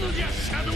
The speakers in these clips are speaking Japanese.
のじゃシャドウ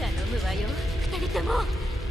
頼むわよ。二人とも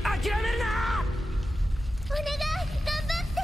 諦めるなお願い頑張って。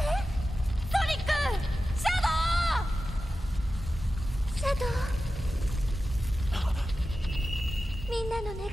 ソニックシャドウシャドウみんなの願いを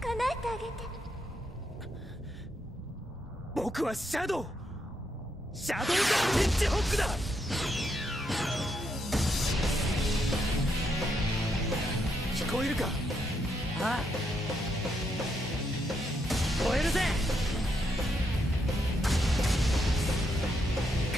叶えてあげて僕はシャドウシャドウザ・ピッチホックだ。聞こえるか？ああ。聞こえるぜ。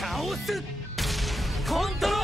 カオス。コントロール。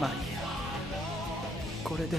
まあいいや。これで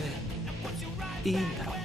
いいんだろ